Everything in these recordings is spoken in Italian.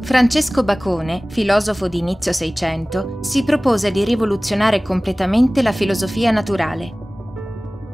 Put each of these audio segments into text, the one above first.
Francesco Bacone, filosofo di inizio Seicento, si propose di rivoluzionare completamente la filosofia naturale.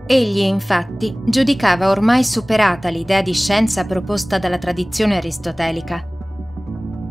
Egli, infatti, giudicava ormai superata l'idea di scienza proposta dalla tradizione aristotelica.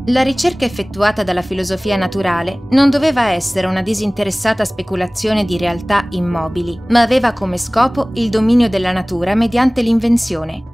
La ricerca effettuata dalla filosofia naturale non doveva essere una disinteressata speculazione di realtà immobili, ma aveva come scopo il dominio della natura mediante l'invenzione,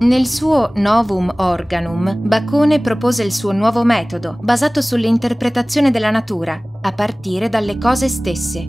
nel suo Novum Organum, Bacone propose il suo nuovo metodo, basato sull'interpretazione della natura, a partire dalle cose stesse.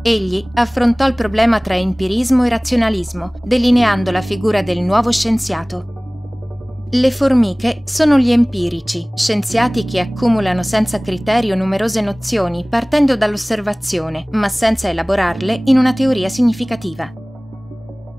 Egli affrontò il problema tra empirismo e razionalismo, delineando la figura del nuovo scienziato. Le formiche sono gli empirici, scienziati che accumulano senza criterio numerose nozioni partendo dall'osservazione, ma senza elaborarle in una teoria significativa.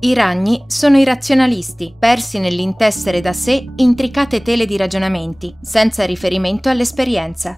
I ragni sono i razionalisti, persi nell'intessere da sé intricate tele di ragionamenti, senza riferimento all'esperienza.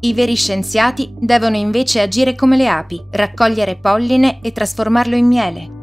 I veri scienziati devono invece agire come le api, raccogliere polline e trasformarlo in miele.